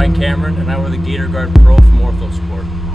Brian Cameron, and I wear the Gator Guard Pro from Orthosport.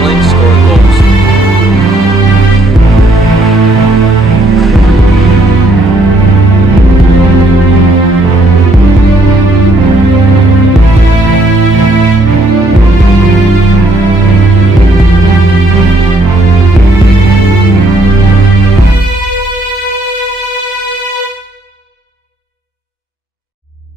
Gremlin scored